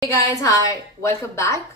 Hey guys, hi, welcome back.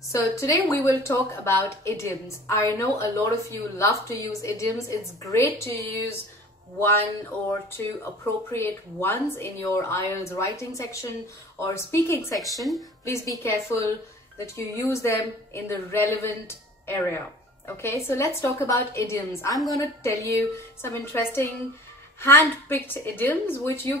So today we will talk about idioms. I know a lot of you love to use idioms. It's great to use one or two appropriate ones in your IELTS writing section or speaking section. Please be careful that you use them in the relevant area. Okay, so let's talk about idioms. I'm going to tell you some interesting hand-picked idioms which you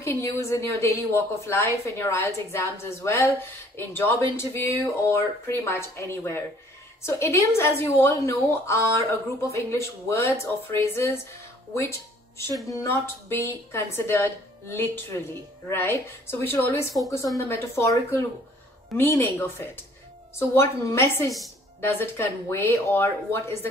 can use in your daily walk of life, in your IELTS exams as well, in job interview or pretty much anywhere. So idioms as you all know are a group of English words or phrases which should not be considered literally, right? So we should always focus on the metaphorical meaning of it. So what message does it convey or what is the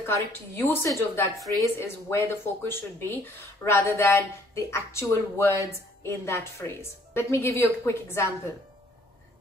correct usage of that phrase is where the focus should be rather than the actual words in that phrase. Let me give you a quick example.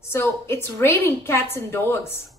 So it's raining cats and dogs.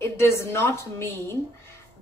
It does not mean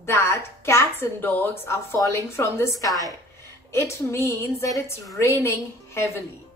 that cats and dogs are falling from the sky. It means that it's raining heavily.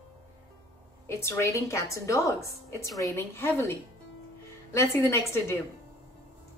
It's raining cats and dogs. It's raining heavily. Let's see the next idiom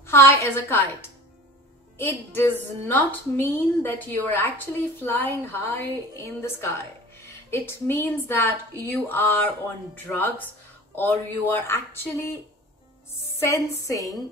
high as a kite. It does not mean that you are actually flying high in the sky. It means that you are on drugs or you are actually sensing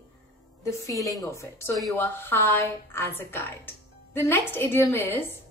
the feeling of it. So you are high as a kite. The next idiom is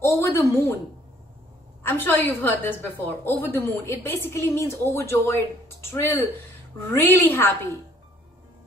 over the moon. I'm sure you've heard this before. Over the moon. It basically means overjoyed, thrilled, really happy.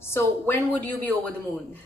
So when would you be over the moon?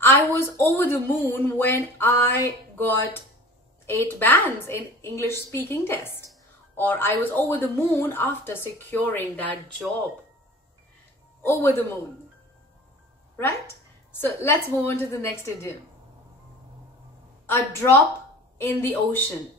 I was over the moon when I got eight bands in English speaking test. Or I was over the moon after securing that job. Over the moon. Right? So let's move on to the next idiom. A drop in the ocean.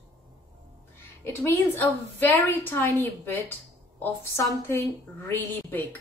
It means a very tiny bit of something really big.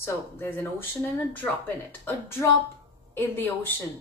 So there's an ocean and a drop in it. A drop in the ocean.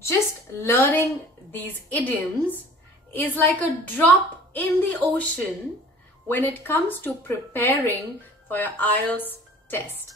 Just learning these idioms is like a drop in the ocean when it comes to preparing for your IELTS test.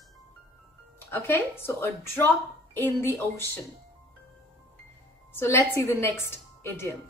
Okay, so a drop in the ocean. So let's see the next idiom.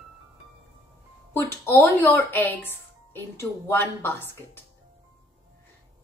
Put all your eggs into one basket.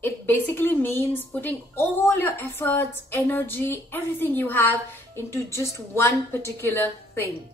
It basically means putting all your efforts, energy, everything you have into just one particular thing.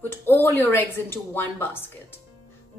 Put all your eggs into one basket.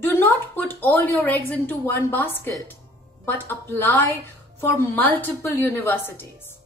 Do not put all your eggs into one basket, but apply for multiple universities.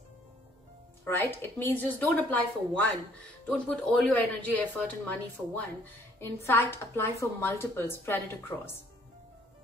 Right? It means just don't apply for one. Don't put all your energy, effort and money for one. In fact, apply for multiple, spread it across.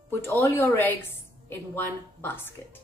Put all your eggs in one basket.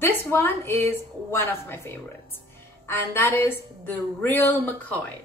This one is one of my favorites and that is the real McCoy.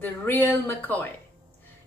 The real McCoy.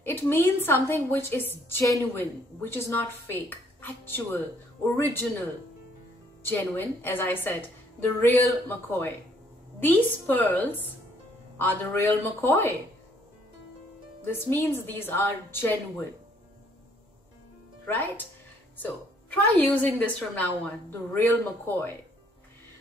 It means something which is genuine, which is not fake, actual, original, genuine, as I said, the real McCoy. These pearls are the real McCoy. This means these are genuine, right? So try using this from now on, the real McCoy.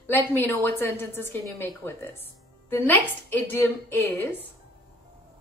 Let me know what sentences can you make with this. The next idiom is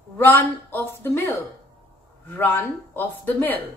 run of the mill. Run of the mill.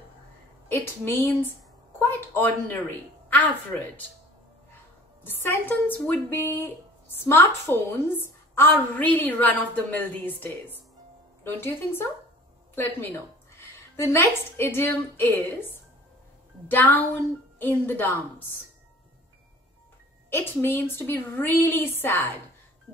It means quite ordinary, average. The sentence would be smartphones are really run of the mill these days. Don't you think so? Let me know. The next idiom is down in the dumps. It means to be really sad,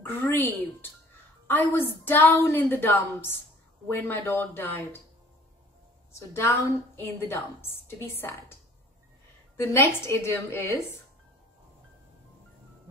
grieved. I was down in the dumps when my dog died. So down in the dumps, to be sad. The next idiom is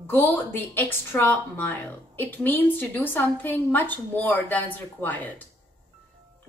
go the extra mile. It means to do something much more than is required.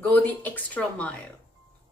Go the extra mile.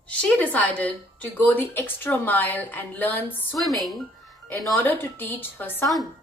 She decided to go the extra mile and learn swimming in order to teach her son.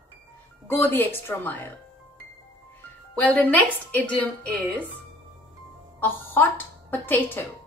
Go the extra mile. Well, the next idiom is a hot potato.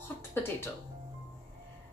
Hot potato.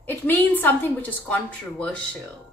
It means something which is controversial,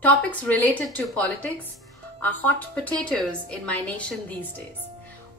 topics related to politics are hot potatoes in my nation these days.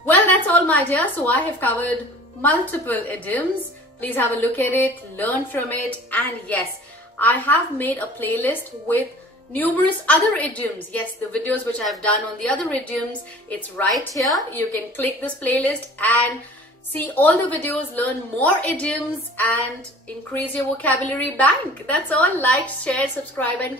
Well, that's all my dear. So I have covered multiple idioms. Please have a look at it, learn from it. And yes, I have made a playlist with numerous other idioms. Yes, the videos which I've done on the other idioms, it's right here. You can click this playlist and see all the videos, learn more idioms and increase your vocabulary bank. That's all. Like, share, subscribe and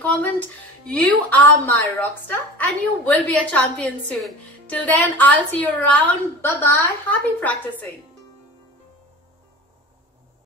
comment. You are my rockstar and you will be a champion soon. Till then, I'll see you around. Bye-bye. Happy practicing.